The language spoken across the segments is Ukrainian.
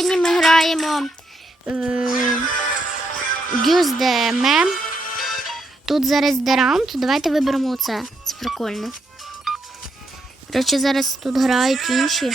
Сьогодні ми граємо е, Use. Тут зараз йде раунд. Давайте виберемо оце. Це прикольно. Коротше, зараз тут грають інші.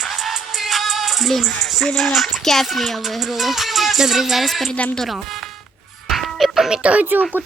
Блін, сильно кефлія виграло. Добре, зараз перейдемо до раунду. І пам'ятаю цього кут.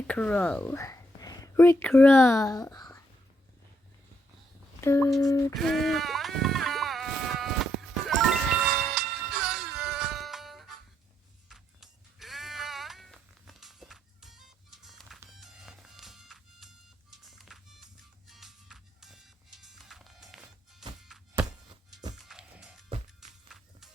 Rickroll. Rickroll.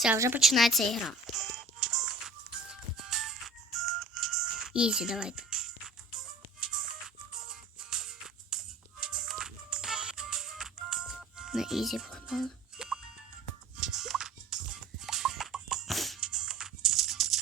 Все, вже починається ігра. Ізі, давайте. На ізі погнали.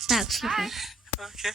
Так, слухай. Okay.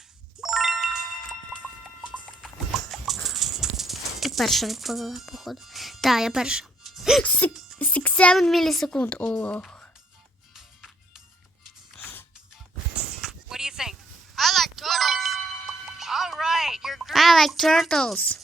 Ти перша відповіла, походу. Так, я перша. 6-7 мілісекунд. Ох. like turtles.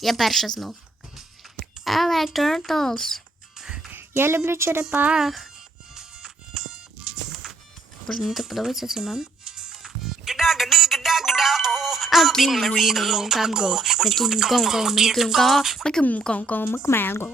Я перша знов. I like turtles. Я люблю черепах. Боже, мені так подобається цей мем. Акін Маріно Канго, Макін Конго, Макін Конго, Макін Конго,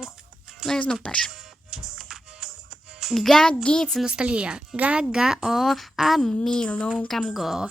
Ну, я знов перша. Га-гі, це ностальгія. Га-га-о, а міло камго.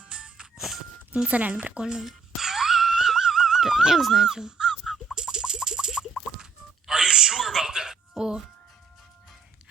Це реально прикольно. Я не знаю цього. Are you sure about that? О.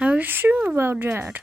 Are you sure about that?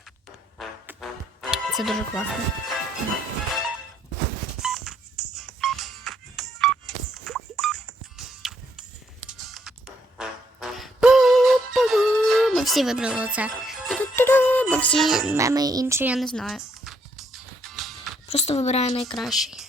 Це дуже класно. Пу-пу-пу. Ми всі вибрали це. Бо всі меми інші я не знаю. Просто вибираю найкращий.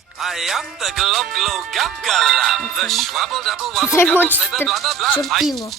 Це хоч чортіло.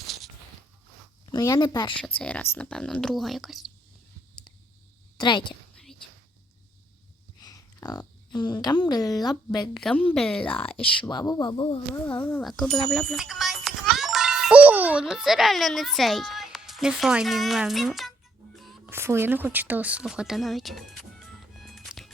Ну я не перша цей раз, напевно, друга якась. Третя навіть. Е, Гамбела, бегамбела, і швабу бабу бла бла бла О, ну це реально не цей. Не файний, ладно. Фу, я не хочу того слухати навіть.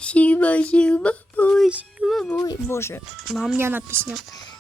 Сиба, сиба, бой, сиба, бой. Боже, ну, а у меня она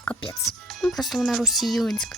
капец. Ну, просто на Руси Юинск.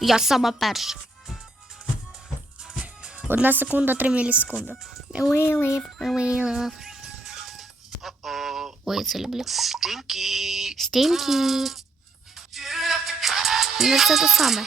Я сама перша. Одна секунда, три мілісекунди. Ой, я це люблю. Стінкі. Стінкі. Ну, це те саме.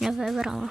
Я вибрала.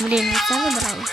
Блін, я це вибрала.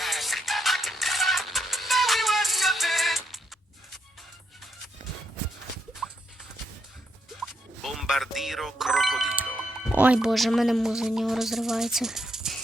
Bombardiro crocodilo. Ой, боже, в мене муза нього розривається.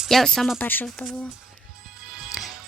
Я сама перша відповіла.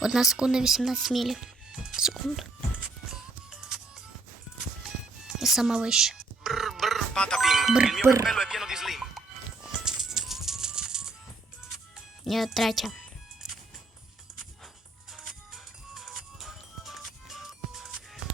Одна секунда 18 мили. Секунду. И сама вище. Бр-бр. Ні, третя.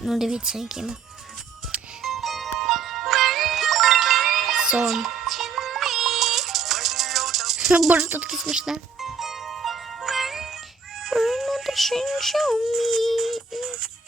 Ну, дивіться, якими. Сон. Боже, тут таке смішне.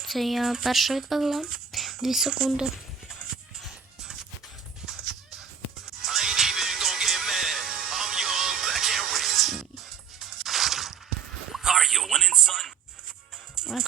Це я перша відповіла. Дві секунди.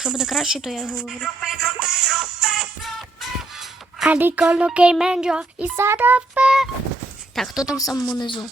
якщо буде краще, то я його виберу. Аліколо кейменджо і садапе. Так, хто там в самому низу?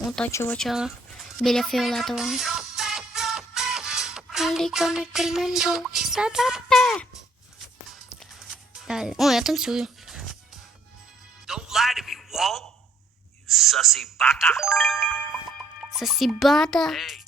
Ота чувача біля фіолетового. Аліколо кейменджо садапе. Далі. О, я танцюю. Don't lie to me, Walt. You sussy baka. Сосібата. Hey,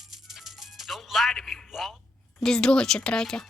don't lie to me, Walt. Десь друга чи третя.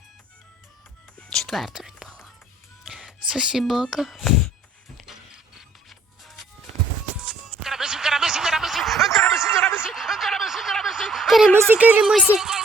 Четверта відпала. Сосібака. Карамусі, карамусі. Карамусі.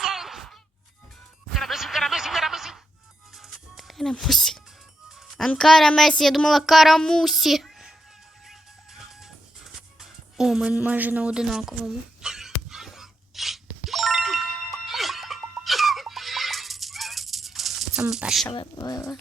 Анкара Месі, я думала карамусі. О, ми майже на одинаковому. Саме перша вибила.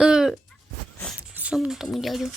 Е, Сумно тому дядю.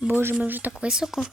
Боже, ми вже так високо.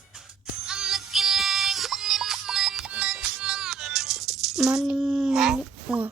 Мані, мані. О.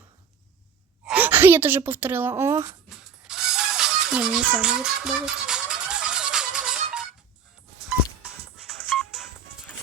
Я теж повторила. О. Ні, мені це не сподобається.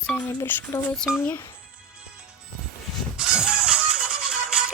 Це найбільше подобається мені.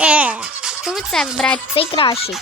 Е, ви це вибираєте? Цей кращий.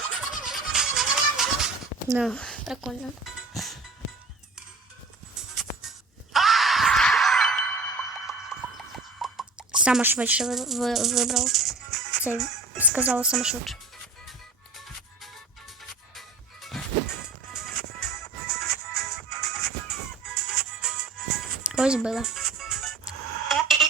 Ну, прикольно. Саме швидше ви, ви, вибрав. Цей сказала саме швидше. розбила.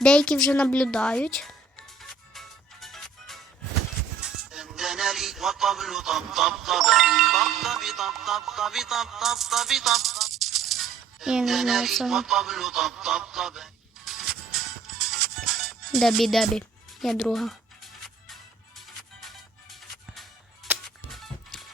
Деякі вже наблюдають. Я не знаю цього. Дабі-дабі. Я друга.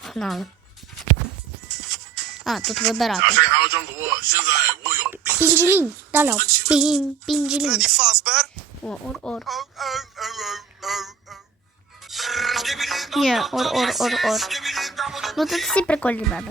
Погнали. А, тут вибирати. Пінджелін! Далі. Пін, пінджелін. О, ор, ор. Ні, ор, ор, ор, ор. Ну тут всі прикольні баби.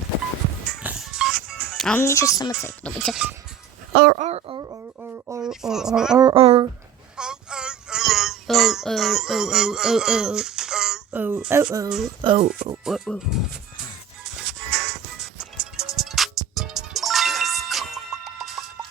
А мені щось саме цей подобається.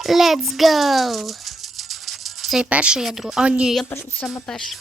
Let's go! Цей перший, я другий. А, ні, я пер... саме перший.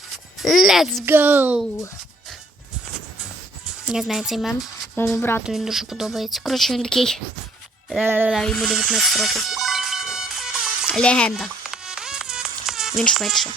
Let's go! Я знаю цей мем. Моєму брату він дуже подобається. Коротше, він такий. Ля-ля-ля, Йому 19 років. Легенда. Він швидше.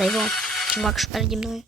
Це його чувак що переді мною.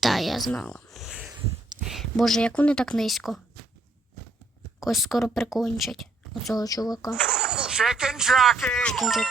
Та, я знала. Боже, як вони так низько. Когось скоро прикончать. Оцього чувака. Чікінджоки.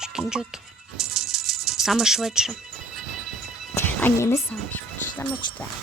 Чікінджоки. Саме швидше. А ні, не саме швидше, саме четверте.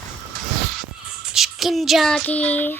Чікінджаки.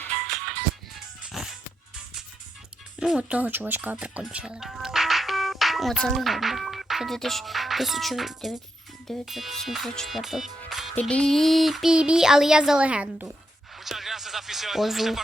Ну, от того чувачка прикончили. О, це легенда. Це 2000 1974. Пібі, пібі, але я за легенду. Озу.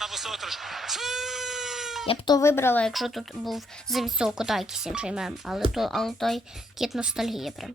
Я б то вибрала, якщо тут був замість цього кота якийсь інший мем. Але, то, але той кіт ностальгія прям.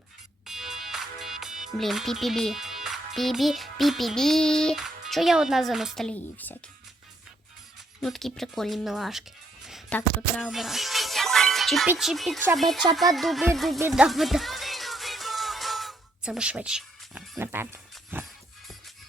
Блін, пі-пі-бі. Пі-бі, пі-пі-бі. Чого я одна за ностальгії всякі? Ну такі прикольні милашки. Так, тут треба обирати. чіпі чіпі чаба чапа Саме швидше, напевно.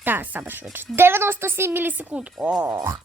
Так, саме швидше. 97 мілісекунд. Ох.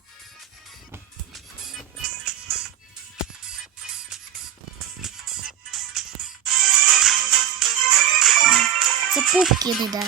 Це Пупкін іде.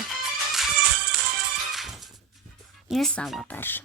Не сама перша.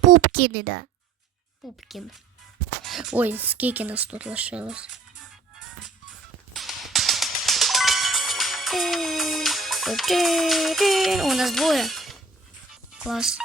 Пупкін іде. Пупкін. Ой, скільки нас тут лишилось. О, у нас двоє. Клас.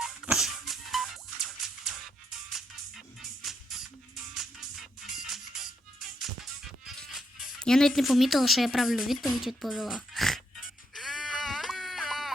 Я навіть не помітила, що я правильну відповідь відповіла.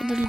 Я дуже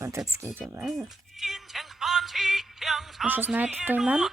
Вон тут скільки правильно? Ви що знаєте той мем?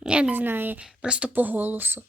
Я не знаю, просто по голосу.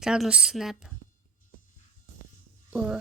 Танус Снеп. О.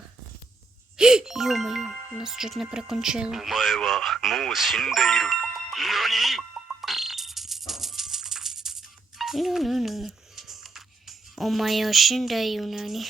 Йо-моє, нас чуть не прикончило. Ну-ну-ну. О Омайо шіндаю нані.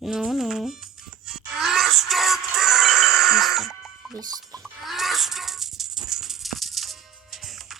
Ну-ну.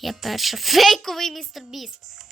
Я перший Фейковий містер Біст!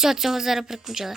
Все, цього зараз приключили.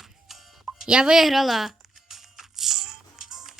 Я виграла.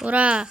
Ура!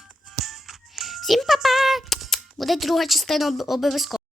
Всім па-па! Буде друга частина обов'язково.